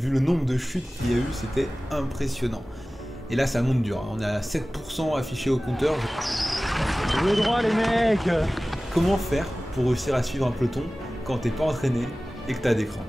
Vu le nombre de chutes qu'il y a eu, c'était impressionnant. Et là, ça monte dur. hein. On est à 7% affiché au compteur. Le droit les mecs Comment faire pour réussir à suivre un peloton quand t'es pas entraîné et que t'as des crampes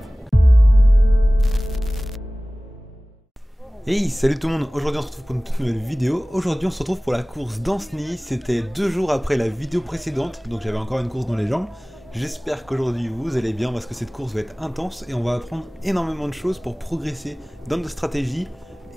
Hey, salut tout le monde Aujourd'hui on se retrouve pour une toute nouvelle vidéo. Aujourd'hui on se retrouve pour la course d'Anceny. C'était deux jours après la vidéo précédente, donc j'avais encore une course dans les jambes. J'espère qu'aujourd'hui vous allez bien parce que cette course va être intense et on va apprendre énormément de choses pour progresser dans notre stratégie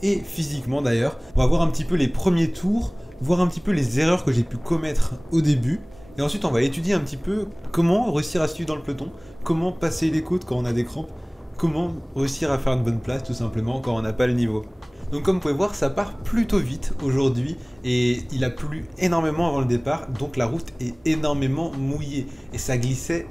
et physiquement d'ailleurs. On va voir un petit peu les premiers tours, voir un petit peu les erreurs que j'ai pu commettre au début. Et ensuite on va étudier un petit peu comment réussir à suivre dans le peloton, comment passer les côtes quand on a des crampes, comment réussir à faire une bonne place tout simplement quand on n'a pas le niveau. Donc comme vous pouvez voir, ça part plutôt vite aujourd'hui et il a plu énormément avant le départ, donc la route est énormément mouillée et ça glissait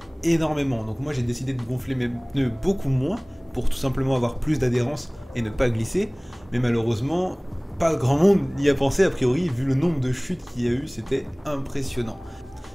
énormément. Donc moi j'ai décidé de gonfler mes pneus beaucoup moins pour tout simplement avoir plus d'adhérence et ne pas glisser, mais malheureusement pas grand monde n'y a pensé a priori vu le nombre de chutes qu'il y a eu, c'était impressionnant.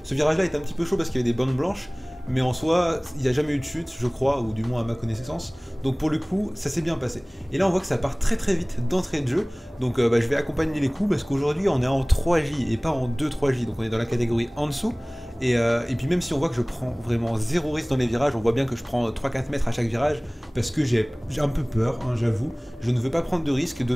Ce virage là est un petit peu chaud parce qu'il y avait des bandes blanches, mais en soi, il n'y a jamais eu de chute, je crois, ou du moins à ma connaissance. Donc pour le coup, ça s'est bien passé. Et là, on voit que ça part très très vite d'entrée de jeu. Donc euh, bah, je vais accompagner les coups parce qu'aujourd'hui, on est en 3J et pas en 2-3J. Donc on est dans la catégorie en dessous. Et, euh, et, puis même si on voit que je prends vraiment zéro risque dans les virages, on voit bien que je prends 3-4 mètres à chaque virage parce que j'ai un peu peur, hein, j'avoue. Je ne veux pas prendre de risque de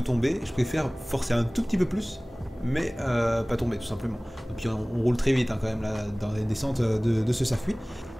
tomber, je préfère forcer un tout petit peu plus mais euh, pas tomber tout simplement. Et puis on, roule très vite hein, quand même là, dans les descentes de, de ce circuit.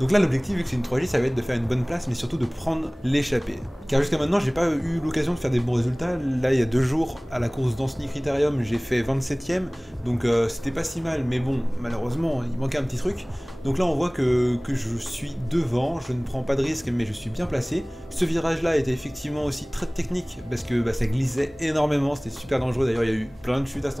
Donc là l'objectif vu que c'est une 3J ça va être de faire une bonne place mais surtout de prendre l'échappée. Car jusqu'à maintenant j'ai pas eu l'occasion de faire des bons résultats. Là il y a deux jours à la course d'Anceny Critérium j'ai fait 27ème donc euh, c'était pas si mal mais bon malheureusement il manquait un petit truc. Donc là on voit que, je suis devant, je ne prends pas de risque mais je suis bien placé. Ce virage là était effectivement aussi très technique parce que bah, ça glissait énormément, c'était super dangereux d'ailleurs il y a eu plein de chutes à cet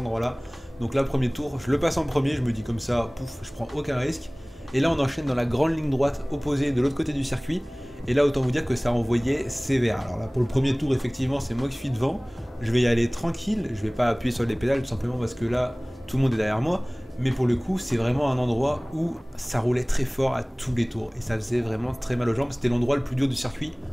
endroit là. Donc là premier tour, je le passe en premier, je me dis comme ça, pouf, je prends aucun risque. Et là, on enchaîne dans la grande ligne droite opposée de l'autre côté du circuit. Et là, autant vous dire que ça a envoyé sévère. Alors là, pour le premier tour, effectivement, c'est moi qui suis devant. Je vais y aller tranquille. Je vais pas appuyer sur les pédales tout simplement parce que là, tout le monde est derrière moi. Mais pour le coup, c'est vraiment un endroit où ça roulait très fort à tous les tours. Et ça faisait vraiment très mal aux jambes. C'était l'endroit le plus dur du circuit.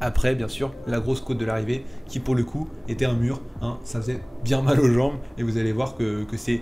Après, bien sûr, la grosse côte de l'arrivée, qui pour le coup était un mur. Hein, ça faisait bien mal aux jambes. Et vous allez voir que, que c'est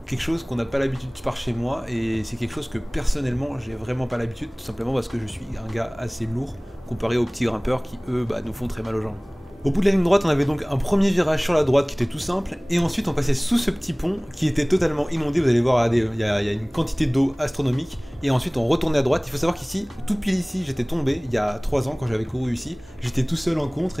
quelque chose qu'on n'a pas l'habitude par chez moi et c'est quelque chose que personnellement j'ai vraiment pas l'habitude tout simplement parce que je suis un gars assez lourd comparé aux petits grimpeurs qui eux bah, nous font très mal aux jambes. Au bout de la ligne droite, on avait donc un premier virage sur la droite qui était tout simple, et ensuite on passait sous ce petit pont qui était totalement inondé. Vous allez voir, il y, a, une quantité d'eau astronomique, et ensuite on retournait à droite. Il faut savoir qu'ici, tout pile ici, j'étais tombé il y a 3 ans quand j'avais couru ici. J'étais tout seul en contre,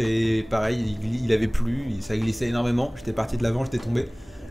et pareil, il, il avait plu, ça glissait énormément. J'étais parti de l'avant, j'étais tombé.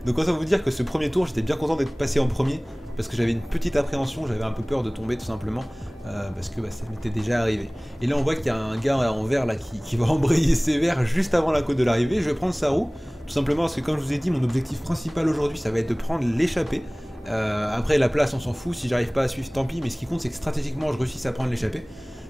Donc autant vous dire que ce premier tour, j'étais bien content d'être passé en premier, parce que j'avais une petite appréhension, j'avais un peu peur de tomber tout simplement, euh, parce que bah, ça m'était déjà arrivé. Et là on voit qu'il y a un gars en vert là qui, va embrayer sévère juste avant la côte de l'arrivée, je vais prendre sa roue, tout simplement parce que comme je vous ai dit, mon objectif principal aujourd'hui, ça va être de prendre l'échappée. Euh, après la place on s'en fout, si j'arrive pas à suivre tant pis, mais ce qui compte c'est que stratégiquement je réussisse à prendre l'échappée.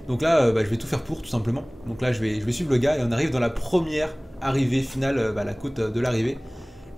Donc là euh, bah, je vais tout faire pour tout simplement. Donc là je vais, je vais suivre le gars et on arrive dans la première arrivée finale, bah, la côte de l'arrivée.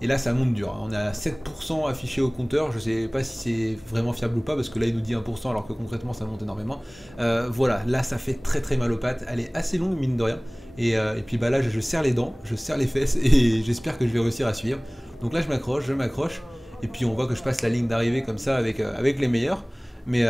Et là, ça monte dur. On est à 7% affiché au compteur. Je sais pas si c'est vraiment fiable ou pas, parce que là, il nous dit 1%, alors que concrètement, ça monte énormément. Euh, voilà, là, ça fait très très mal aux pattes. Elle est assez longue, mine de rien. Et, euh, puis bah là, je, je, serre les dents, je serre les fesses, et j'espère que je vais réussir à suivre. Donc là, je m'accroche, je m'accroche. Et puis on voit que je passe la ligne d'arrivée comme ça avec, euh, avec les meilleurs. Mais,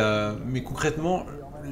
mais concrètement,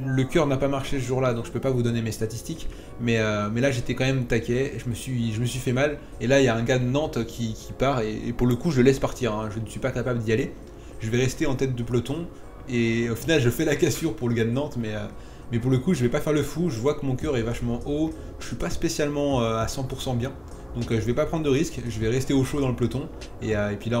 le cœur n'a pas marché ce jour-là, donc je peux pas vous donner mes statistiques, mais, euh, là j'étais quand même taquet, je me, suis, fait mal, et là il y a un gars de Nantes qui, part, et, pour le coup je laisse partir, hein. je ne suis pas capable d'y aller, je vais rester en tête de peloton, et au final je fais la cassure pour le gars de Nantes, mais, euh, pour le coup je vais pas faire le fou, je vois que mon cœur est vachement haut, je suis pas spécialement euh, à 100% bien, donc je vais pas prendre de risque, je vais rester au chaud dans le peloton, et puis là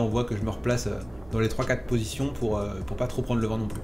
on voit que je me replace dans les 3-4 positions pour, pour pas trop prendre le vent non plus.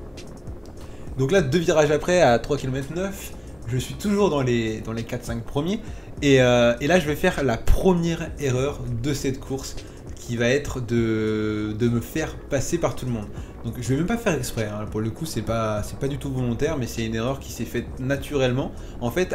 Donc là, deux virages après, à 3 km 9, je suis toujours dans les, dans les 4-5 premiers. Et, euh, et, là, je vais faire la première erreur de cette course, qui va être de, me faire passer par tout le monde. Donc je vais même pas faire exprès, hein. pour le coup c'est pas, pas du tout volontaire, mais c'est une erreur qui s'est faite naturellement. En fait,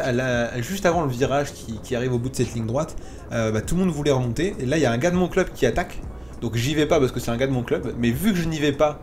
juste avant le virage qui, qui, arrive au bout de cette ligne droite, euh, bah, tout le monde voulait remonter. Et là, il y a un gars de mon club qui attaque. Donc j'y vais pas parce que c'est un gars de mon club. Mais vu que je n'y vais pas,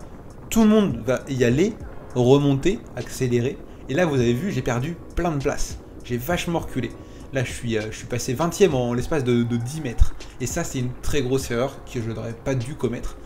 tout le monde va y aller remonter, accélérer. Et là, vous avez vu, j'ai perdu plein de places. J'ai vachement reculé. Là, je suis, je suis passé 20ème en l'espace de, 10 mètres. Et ça, c'est une très grosse erreur que je n'aurais pas dû commettre.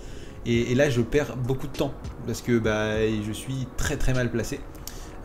Et, là, je perds beaucoup de temps parce que bah, je suis très très mal placé.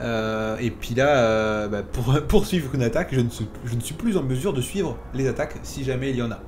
et puis là, bah, pour poursuivre une attaque, je ne suis plus en mesure de suivre les attaques si jamais il y en a.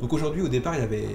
Donc aujourd'hui, au départ, il y avait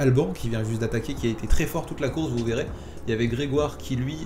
Alban qui vient juste d'attaquer, qui a été très fort toute la course, vous verrez. Il y avait Grégoire qui, lui,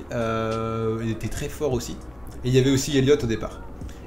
était très fort aussi. Et il y avait aussi Elliot au départ.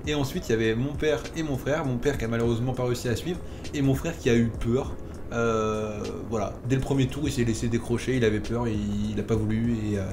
Et ensuite, il y avait mon père et mon frère. Mon père qui a malheureusement pas réussi à suivre. Et mon frère qui a eu peur. Euh, voilà, dès le premier tour, il s'est laissé décrocher, il avait peur, il n'a pas voulu. Et, euh,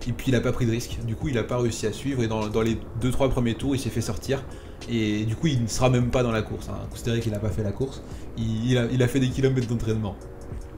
puis, il n'a pas pris de risque. Du coup, il n'a pas réussi à suivre. Et dans, les 2-3 premiers tours, il s'est fait sortir. Et du coup, il ne sera même pas dans la course. Hein. Considérez qu'il n'a pas fait la course. Il a fait des kilomètres d'entraînement.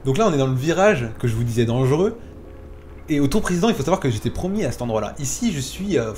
Donc là, on est dans le virage que je vous disais dangereux. Et au tour président, il faut savoir que j'étais premier à cet endroit-là. Ici, je suis, euh,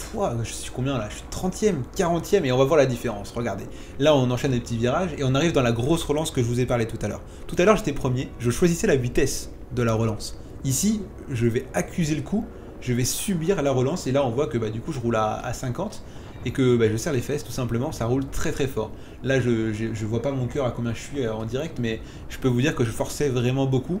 je suis combien là? Je suis 30e, 40e, et on va voir la différence. Regardez. Là, on enchaîne les petits virages, et on arrive dans la grosse relance que je vous ai parlé tout à l'heure. Tout à l'heure, j'étais premier, je choisissais la vitesse de la relance. Ici, je vais accuser le coup, je vais subir la relance, et là, on voit que bah, du coup, je roule à, 50, et que bah, je serre les fesses, tout simplement, ça roule très très fort. Là, je, je, vois pas mon cœur à combien je suis euh, en direct, mais je peux vous dire que je forçais vraiment beaucoup.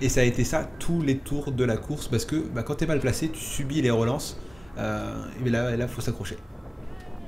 Et ça a été ça tous les tours de la course parce que bah, quand tu es mal placé, tu subis les relances. Euh, et là, il faut s'accrocher.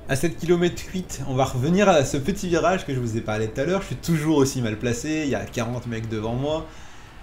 À 7 km 8, on va revenir à ce petit virage que je vous ai parlé tout à l'heure. Je suis toujours aussi mal placé, il y a 40 mecs devant moi.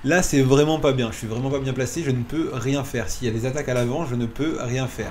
Là, c'est vraiment pas bien, je suis vraiment pas bien placé, je ne peux rien faire. S'il y a des attaques à l'avant, je ne peux rien faire.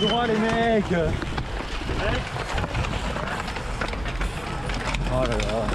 Droit les mecs Oh là là.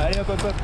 Allez hop hop hop.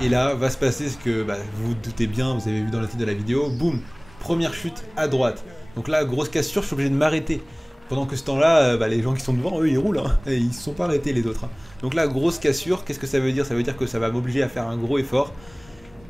Et là va se passer ce que bah, vous vous doutez bien, vous avez vu dans le titre de la vidéo. Boum Première chute à droite. Donc là, grosse cassure, je suis obligé de m'arrêter. Pendant que ce temps-là, euh, bah, les gens qui sont devant, eux, ils roulent. Hein. et ils se sont pas arrêtés, les autres. Hein. Donc là, grosse cassure, qu'est-ce que ça veut dire? Ça veut dire que ça va m'obliger à faire un gros effort.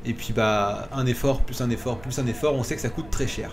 Et puis, bah, un effort, plus un effort, plus un effort, on sait que ça coûte très cher.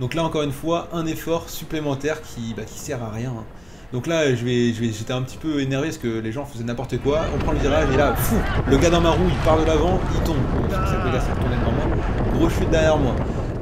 Donc là, encore une fois, un effort supplémentaire qui, bah, sert à rien. Hein. Donc là, je vais, je vais, j'étais un petit peu énervé parce que les gens faisaient n'importe quoi. On prend le virage et là, fou, le gars dans ma roue, il part de l'avant, il tombe. le gars s'est retourné devant moi. Gros chute derrière moi.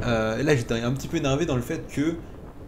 Euh, là, j'étais un petit peu énervé dans le fait que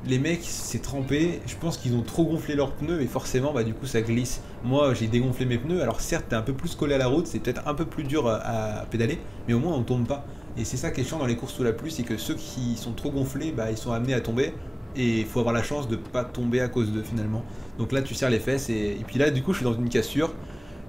les mecs s'est trempé. Je pense qu'ils ont trop gonflé leurs pneus et forcément, bah du coup, ça glisse. Moi, j'ai dégonflé mes pneus. Alors certes, t'es un peu plus collé à la route, c'est peut-être un peu plus dur à, pédaler, mais au moins on tombe pas. Et c'est ça qui est chiant dans les courses sous la pluie, c'est que ceux qui sont trop gonflés, bah ils sont amenés à tomber et il faut avoir la chance de pas tomber à cause d'eux finalement. Donc là tu serres les fesses et, puis là du coup je suis dans une cassure.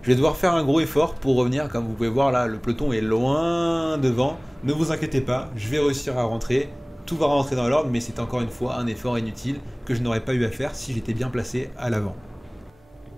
Je vais devoir faire un gros effort pour revenir, comme vous pouvez voir là le peloton est loin devant. Ne vous inquiétez pas, je vais réussir à rentrer. Tout va rentrer dans l'ordre mais c'est encore une fois un effort inutile que je n'aurais pas eu à faire si j'étais bien placé à l'avant.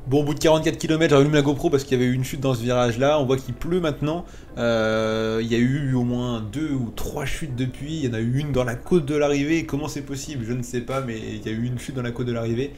Bon, au bout de 44 km, j'ai rallumé la GoPro parce qu'il y avait eu une chute dans ce virage-là. On voit qu'il pleut maintenant. Euh, il y a eu au moins deux ou trois chutes depuis. Il y en a eu une dans la côte de l'arrivée. Comment c'est possible? Je ne sais pas, mais il y a eu une chute dans la côte de l'arrivée.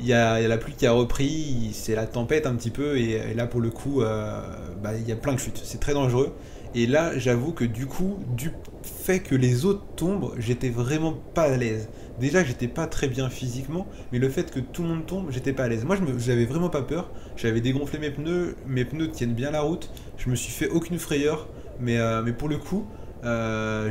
Il y, a, la pluie qui a repris, c'est la tempête un petit peu, et, là pour le coup, euh, bah, il y a plein de chutes. C'est très dangereux. Et là, j'avoue que du coup, du fait que les autres tombent, j'étais vraiment pas à l'aise. Déjà, j'étais pas très bien physiquement, mais le fait que tout le monde tombe, j'étais pas à l'aise. Moi, j'avais vraiment pas peur. J'avais dégonflé mes pneus, mes pneus tiennent bien la route. Je me suis fait aucune frayeur, mais, euh, pour le coup, euh,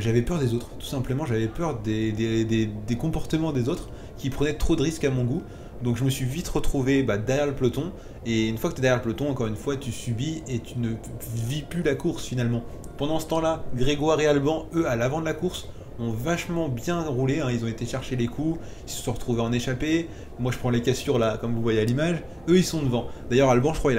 j'avais peur des autres. Tout simplement, j'avais peur des, comportements des autres qui prenaient trop de risques à mon goût. Donc je me suis vite retrouvé bah, derrière le peloton. Et une fois que tu es derrière le peloton, encore une fois, tu subis et tu ne vis plus la course finalement. Pendant ce temps-là, Grégoire et Alban, eux, à l'avant de la course, ont vachement bien roulé. Hein. Ils ont été chercher les coups, ils se sont retrouvés en échappée. Moi, je prends les cassures là, comme vous voyez à l'image. Eux, ils sont devant. D'ailleurs, Alban, je crois, il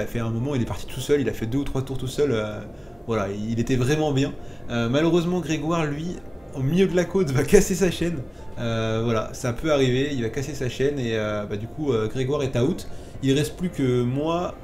a fait un moment, il est parti tout seul. Il a fait deux ou trois tours tout seul. Euh, voilà, il était vraiment bien. Euh, malheureusement, Grégoire, lui, au milieu de la côte, va casser sa chaîne. Euh, voilà, ça peut arriver, il va casser sa chaîne et euh, bah, du coup euh, Grégoire est out. Il reste plus que moi,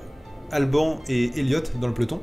Alban et Elliot dans le peloton.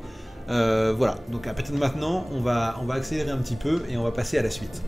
voilà, donc à partir de maintenant, on va, accélérer un petit peu et on va passer à la suite.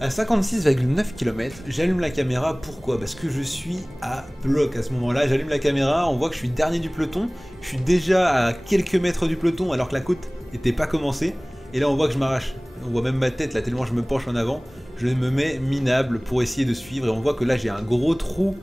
À 56,9 km, j'allume la caméra, pourquoi? Parce que je suis à bloc à ce moment-là, j'allume la caméra, on voit que je suis dernier du peloton, je suis déjà à quelques mètres du peloton alors que la côte n'était pas commencée, et là on voit que je m'arrache, on voit même ma tête là tellement je me penche en avant, je me mets minable pour essayer de suivre et on voit que là j'ai un gros trou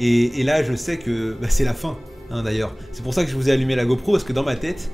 et, là je sais que bah, c'est la fin hein, d'ailleurs. C'est pour ça que je vous ai allumé la GoPro parce que dans ma tête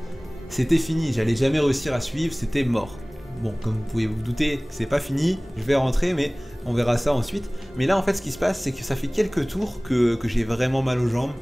c'était fini, j'allais jamais réussir à suivre, c'était mort. Bon, comme vous pouvez vous douter, c'est pas fini, je vais rentrer, mais on verra ça ensuite. Mais là, en fait, ce qui se passe, c'est que ça fait quelques tours que, j'ai vraiment mal aux jambes,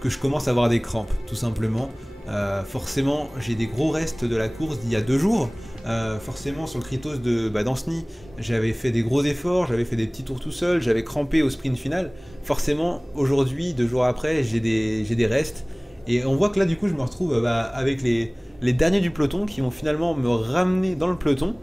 que je commence à avoir des crampes, tout simplement. Euh, forcément, j'ai des gros restes de la course d'il y a deux jours. Euh, forcément, sur le Kritos de bah, Danceny, j'avais fait des gros efforts, j'avais fait des petits tours tout seul, j'avais crampé au sprint final. Forcément, aujourd'hui, deux jours après, j'ai des, restes. Et on voit que là, du coup, je me retrouve bah, avec les, derniers du peloton qui vont finalement me ramener dans le peloton.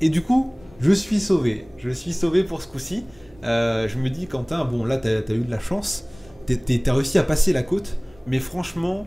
Et du coup, je suis sauvé. Je suis sauvé pour ce coup-ci. Euh, je me dis, Quentin, bon, là, t'as as eu de la chance. T'as réussi à passer la côte. Mais franchement,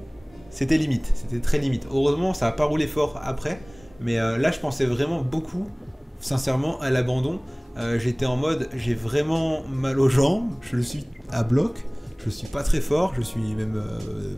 c'était limite. C'était très limite. Heureusement, ça n'a pas roulé fort après. Mais euh, là, je pensais vraiment beaucoup, sincèrement, à l'abandon. Euh, j'étais en mode, j'ai vraiment mal aux jambes. Je le suis à bloc. Je suis pas très fort. Je suis même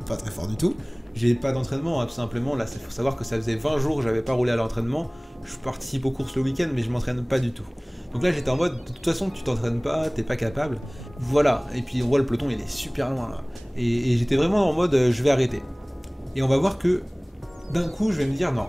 pas très fort du tout. J'ai pas d'entraînement, hein, tout simplement. Là, il faut savoir que ça faisait 20 jours que j'avais pas roulé à l'entraînement. Je participe aux courses le week-end, mais je m'entraîne pas du tout. Donc là, j'étais en mode, de toute façon, tu t'entraînes pas, t'es pas capable. Voilà. Et puis, on voit le peloton, il est super loin là. Et, j'étais vraiment en mode, euh, je vais arrêter. Et on va voir que, d'un coup, je vais me dire, non,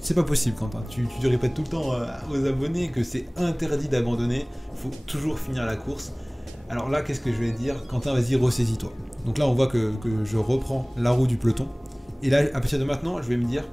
c'est pas possible, Quentin. Tu, tu répètes tout le temps euh, aux abonnés que c'est interdit d'abandonner. Il faut toujours finir la course. Alors là, qu'est-ce que je vais dire? Quentin, vas-y, ressaisis-toi. Donc là, on voit que, je reprends la roue du peloton. Et là, à partir de maintenant, je vais me dire,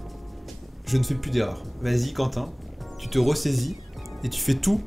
je ne fais plus d'erreur. Vas-y, Quentin, tu te ressaisis et tu fais tout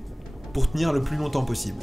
pour tenir le plus longtemps possible.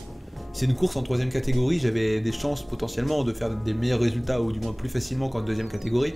C'est une course en troisième catégorie, j'avais des chances potentiellement de faire des meilleurs résultats, ou du moins plus facilement qu'en deuxième catégorie.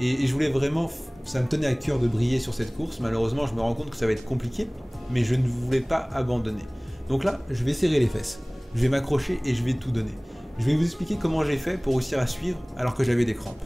Et, je voulais vraiment, ça me tenait à cœur de briller sur cette course. Malheureusement, je me rends compte que ça va être compliqué, mais je ne voulais pas abandonner. Donc là, je vais serrer les fesses, je vais m'accrocher et je vais tout donner. Je vais vous expliquer comment j'ai fait pour réussir à suivre alors que j'avais des crampes.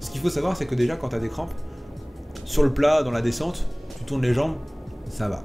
Ce qu'il faut savoir, c'est que déjà, quand tu as des crampes, sur le plat, dans la descente, tu tournes les jambes, ça va.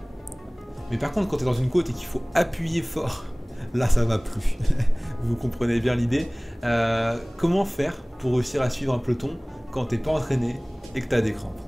Mais par contre, quand tu es dans une côte et qu'il faut appuyer fort, là, ça va plus. vous comprenez bien l'idée. Euh, comment faire pour réussir à suivre un peloton quand t'es pas entraîné et que tu as des crampes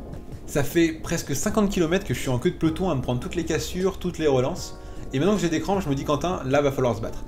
Ça fait presque 50 km que je suis en queue de peloton à me prendre toutes les cassures, toutes les relances. Et maintenant que j'ai des crampes, je me dis, Quentin, là, va falloir se battre.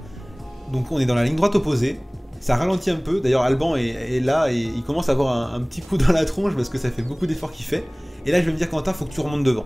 Donc on est dans la ligne droite opposée. Ça ralentit un peu. D'ailleurs, Alban est, là et il commence à avoir un, petit coup dans la tronche parce que ça fait beaucoup d'efforts qu'il fait. Et là, je vais me dire, Quentin, faut que tu remontes devant.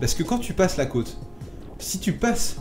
Parce que quand tu passes la côte, si tu passes,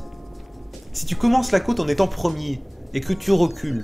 si tu commences la côte en étant premier et que tu recules,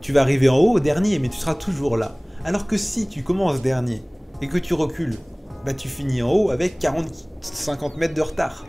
tu vas arriver en haut, au dernier, mais tu seras toujours là. Alors que si tu commences dernier et que tu recules, bah tu finis en haut avec 40-50 mètres de retard.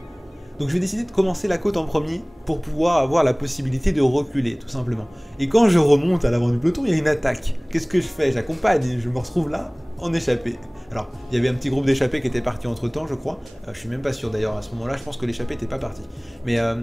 Donc je vais décider de commencer la côte en premier pour pouvoir avoir la possibilité de reculer, tout simplement. Et quand je remonte à l'avant du peloton, il y a une attaque. Qu'est-ce que je fais? J'accompagne et je me retrouve là, en échappée. Alors, il y avait un petit groupe d'échappés qui était parti entre temps, je crois. Euh, je suis même pas sûr d'ailleurs à ce moment-là, je pense que l'échappée n'était pas parti. Mais, euh,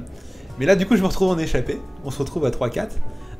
mais là, du coup, je me retrouve en échappée. On se retrouve à 3-4.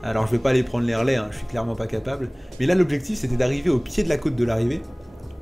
Alors, je vais pas aller prendre les relais, hein, je suis clairement pas capable. Mais là, l'objectif, c'était d'arriver au pied de la côte de l'arrivée,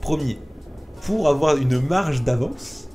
premier, pour avoir une marge d'avance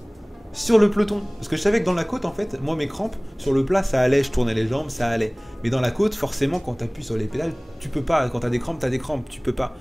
sur le peloton. Parce que je savais que dans la côte, en fait, moi, mes crampes, sur le plat, ça allait, je tournais les jambes, ça allait. Mais dans la côte, forcément, quand tu appuies sur les pédales, tu peux pas. Quand tu as des crampes, tu as des crampes, tu peux pas.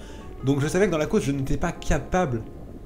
Donc je savais que dans la côte, je n'étais pas capable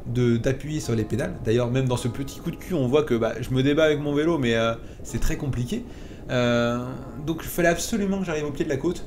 d'appuyer sur les pédales. D'ailleurs, même dans ce petit coup de cul, on voit que bah, je me débat avec mon vélo, mais euh, c'est très compliqué. Euh, donc il fallait absolument que j'arrive au pied de la côte,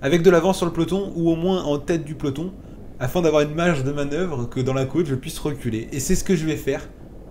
avec de l'avance sur le peloton, ou au moins en tête du peloton, afin d'avoir une marge de manœuvre que dans la côte, je puisse reculer. Et c'est ce que je vais faire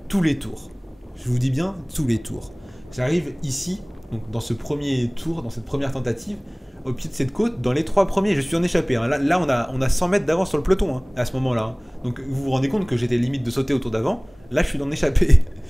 tous les tours. Je vous dis bien tous les tours. J'arrive ici, donc dans ce premier tour, dans cette première tentative, au pied de cette côte, dans les trois premiers, je suis en échappé. Hein. Là, on, a, on a 100 mètres d'avance sur le peloton hein, à ce moment-là. Hein. Donc vous vous rendez compte que j'étais limite de sauter autour d'avant. Là, je suis en échappé.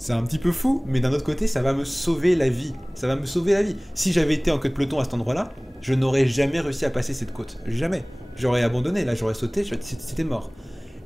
C'est un petit peu fou, mais d'un autre côté, ça va me sauver la vie. Ça va me sauver la vie. Si j'avais été en queue de peloton à cet endroit-là, je n'aurais jamais réussi à passer cette côte. Jamais. J'aurais abandonné, là, j'aurais sauté, c'était mort.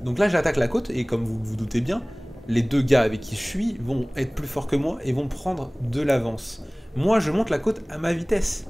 Donc là, j'attaque la côte, et comme vous vous doutez bien, les deux gars avec qui je suis vont être plus forts que moi et vont prendre de l'avance. Moi, je monte la côte à ma vitesse.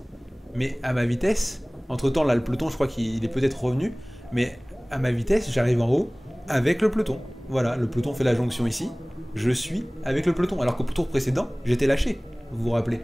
Mais à ma vitesse, entre-temps, là, le peloton, je crois qu'il est peut-être revenu, mais à ma vitesse, j'arrive en haut avec le peloton. Voilà, le peloton fait la jonction ici, je suis avec le peloton. Alors qu'au tour précédent, j'étais lâché, vous vous rappelez.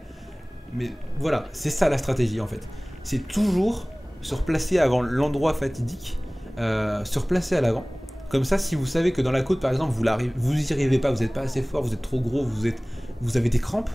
Mais voilà, c'est ça la stratégie en fait. C'est toujours se replacer avant l'endroit fatidique, euh, se replacer à l'avant, comme ça, si vous savez que dans la côte, par exemple, vous vous n'y arrivez pas, vous n'êtes pas assez fort, vous êtes trop gros, vous, êtes, vous avez des crampes,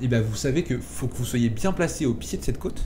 et eh bien vous savez qu'il faut que vous soyez bien placé au pied de cette côte.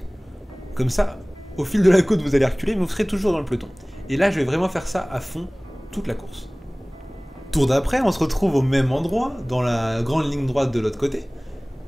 Comme ça, au fil de la côte, vous allez reculer, mais vous serez toujours dans le peloton. Et là, je vais vraiment faire ça à fond toute la course. Tour d'après, on se retrouve au même endroit, dans la grande ligne droite de l'autre côté.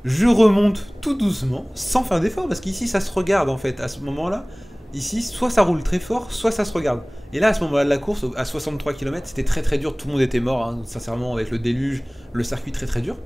Je remonte tout doucement, sans faire d'effort, parce qu'ici ça se regarde en fait, à ce moment-là. Ici, soit ça roule très fort, soit ça se regarde. Et là, à ce moment-là de la course, à 63 km, c'était très très dur, tout le monde était mort, hein, sincèrement, avec le déluge, le circuit très très dur.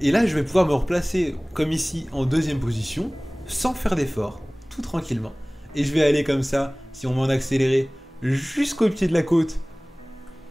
Et là, je vais pouvoir me replacer, comme ici, en deuxième position, sans faire d'effort, tout tranquillement. Et je vais aller comme ça, si on m'en accéléré, jusqu'au pied de la côte,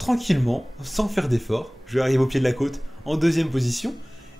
tranquillement, sans faire d'effort. Je vais arriver au pied de la côte, en deuxième position.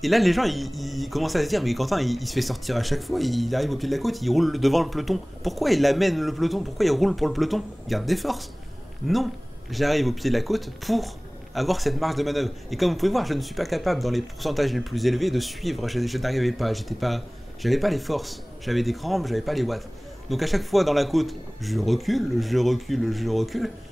Et là, les gens, ils, commencent à se dire, mais Quentin, il, se fait sortir à chaque fois, il arrive au pied de la côte, il roule devant le peloton. Pourquoi il amène le peloton? Pourquoi il roule pour le peloton? Il garde des forces. Non, j'arrive au pied de la côte pour avoir cette marge de manœuvre. Et comme vous pouvez voir, je ne suis pas capable, dans les pourcentages les plus élevés, de suivre. Je, n'arrivais pas, j'étais pas, j'avais pas les forces. J'avais des crampes, j'avais pas les watts. Donc à chaque fois dans la côte, je recule, je recule, je recule.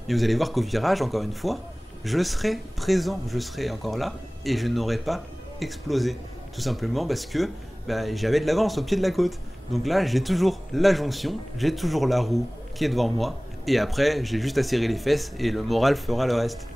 Et vous allez voir qu'au virage, encore une fois, je serai présent, je serai encore là, et je n'aurai pas explosé. Tout simplement parce que bah, j'avais de l'avance au pied de la côte. Donc là, j'ai toujours la jonction, j'ai toujours la roue qui est devant moi, et après, j'ai juste à serrer les fesses et le moral fera le reste.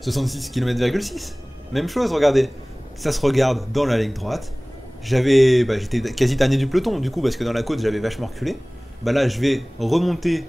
66 km,6. Même chose, regardez. Ça se regarde dans la ligne droite. J'avais, bah, j'étais quasi dernier du peloton, du coup, parce que dans la côte, j'avais vachement reculé. Bah là, je vais remonter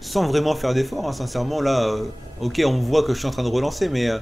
sans vraiment faire d'effort, hein, sincèrement. Là, euh, ok, on voit que je suis en train de relancer, mais euh,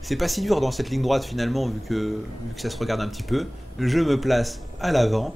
c'est pas si dur dans cette ligne droite finalement, vu que, vu que ça se regarde un petit peu. Je me place à l'avant.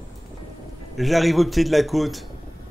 J'arrive au pied de la côte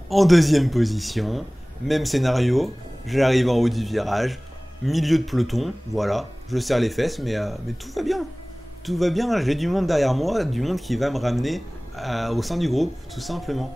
en deuxième position. Même scénario. J'arrive en haut du virage. Milieu de peloton. Voilà. Je serre les fesses, mais, euh, mais tout va bien. Tout va bien. J'ai du monde derrière moi. Du monde qui va me ramener au sein du groupe, tout simplement.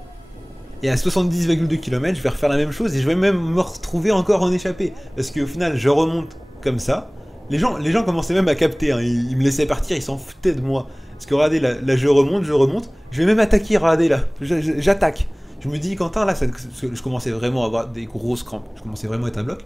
Et à 70,2 km, je vais refaire la même chose et je vais même me retrouver encore en échappée. Parce qu'au final, je remonte comme ça. Les gens, les gens commençaient même à capter, hein. ils, me laissaient partir, ils s'en foutaient de moi. Parce que regardez, là, je remonte, je remonte, je vais même attaquer, regardez là, j'attaque. Je me dis, Quentin, là, je commençais vraiment à avoir des grosses crampes, je commençais vraiment à être un bloc.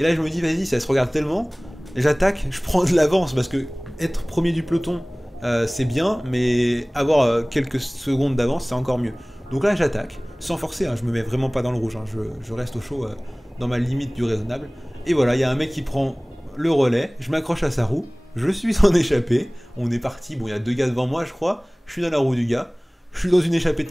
Et là, je me dis, vas-y, ça se regarde tellement, j'attaque, je prends de l'avance, parce que être premier du peloton, euh, c'est bien, mais avoir euh, quelques secondes d'avance, c'est encore mieux. Donc là, j'attaque, sans forcer, hein, je me mets vraiment pas dans le rouge, hein. je, reste au chaud euh, dans ma limite du raisonnable. Et voilà, il y a un mec qui prend le relais, je m'accroche à sa roue, je suis en échappée, on est parti, bon il y a deux gars devant moi je crois, je suis dans la roue du gars, je suis dans une échappée de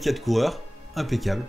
4 coureurs, impeccable.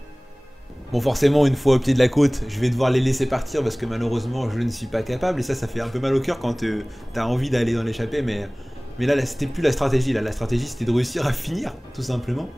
Bon forcément une fois au pied de la côte, je vais devoir les laisser partir parce que malheureusement je ne suis pas capable. Et ça ça fait un peu mal au cœur quand tu as envie d'aller dans l'échappée. Mais, mais là, c'était plus la stratégie, là la stratégie c'était de réussir à finir tout simplement.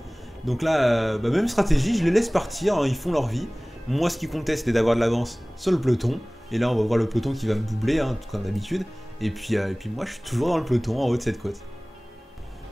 Donc là, euh, bah, même stratégie, je les laisse partir, hein, ils font leur vie. Moi ce qui comptait c'était d'avoir de l'avance sur le peloton. Et là, on va voir le peloton qui va me doubler, hein, comme d'habitude. Et puis, euh, et moi, je suis toujours dans le peloton, en haut de cette côte.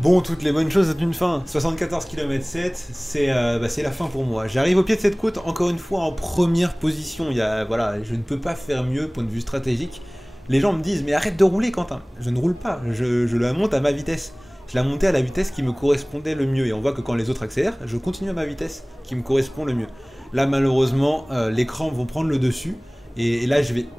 Bon, toutes les bonnes choses ont une fin. 74 km 7, c'est la fin pour moi. J'arrive au pied de cette côte, encore une fois, en première position. Il y voilà, je ne peux pas faire mieux, point de vue stratégique. Les gens me disent, mais arrête de rouler, Quentin. Je ne roule pas, je, je la monte à ma vitesse. Je la montais à la vitesse qui me correspondait le mieux. Et on voit que quand les autres accélèrent, je continue à ma vitesse qui me correspond le mieux. Là, malheureusement, euh, les crampes vont prendre le dessus. Et, là, je vais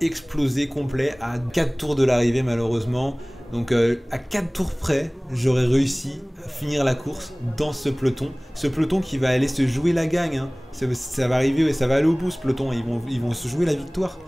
exploser complet à 4 tours de l'arrivée, malheureusement. Donc, euh, à 4 tours près, j'aurais réussi à finir la course dans ce peloton. Ce peloton qui va aller se jouer la gagne. Hein. Ça, va arriver, ça va aller au bout, ce peloton. Ils vont, ils vont se jouer la victoire.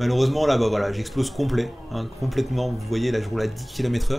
Malheureusement, là, bah voilà, j'explose complet. Hein, complètement. Vous voyez, là, je roule à 10 km/h.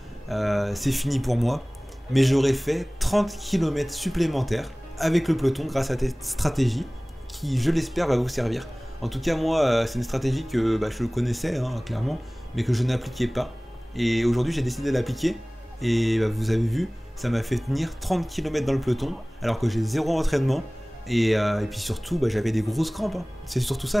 Euh, c'est fini pour moi. Mais j'aurais fait 30 km supplémentaires avec le peloton grâce à cette stratégie qui, je l'espère, va vous servir. En tout cas, moi, euh, c'est une stratégie que bah, je connaissais, hein, clairement, mais que je n'appliquais pas. Et aujourd'hui, j'ai décidé de l'appliquer. Et bah, vous avez vu, ça m'a fait tenir 30 km dans le peloton, alors que j'ai zéro entraînement. Et, euh, puis surtout, bah, j'avais des grosses crampes. Hein. C'est surtout ça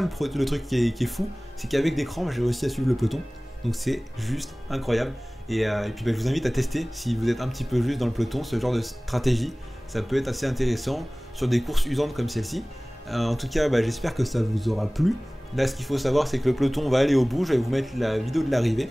le, truc qui est, fou, c'est qu'avec des crampes, j'ai réussi à suivre le peloton. Donc c'est juste incroyable. Et, euh, puis je vous invite à tester, si vous êtes un petit peu juste dans le peloton, ce genre de stratégie. Ça peut être assez intéressant sur des courses usantes comme celle-ci. Euh, en tout cas, bah, j'espère que ça vous aura plu. Là, ce qu'il faut savoir, c'est que le peloton va aller au bout. Je vais vous mettre la vidéo de l'arrivée.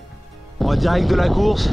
On va direct de la course.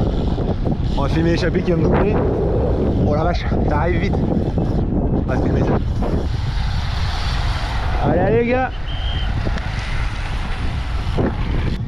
On va filmer l'échappée qui va me doubler. Oh la vache, ça arrive vite. On va filmer ça. Allez, allez les gars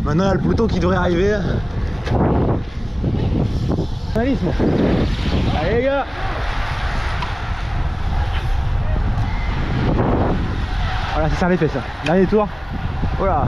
Maintenant, il y a le peloton qui devrait arriver. Allez les gars Voilà, c'est ça l'effet ça. Dernier tour. Voilà.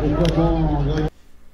C'est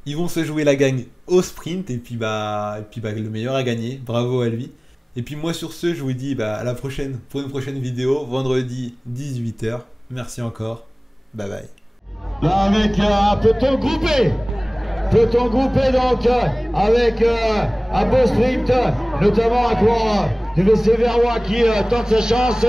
ils vont se jouer la gagne au sprint et puis bah, et puis bah le meilleur a gagné. Bravo à lui. Et puis moi sur ce, je vous dis bah, à la prochaine pour une prochaine vidéo, vendredi 18h. Merci encore. Bye bye. Là avec euh, un peloton groupé. Peloton groupé donc euh, avec euh, un beau sprint, notamment à quoi du VC Verrois qui euh, tente sa chance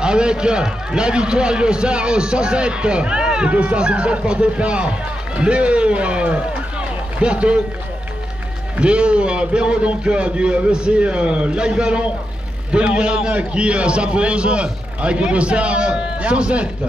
avec euh, la victoire du Dossard au 107. Le Dossard 107 porté par Léo euh, Berthaud. Léo euh, Béraud donc euh, du VC euh, Live Vallon de Lyon qui euh, s'impose avec le Dossard 107.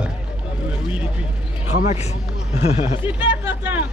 Ramax. Super, Quentin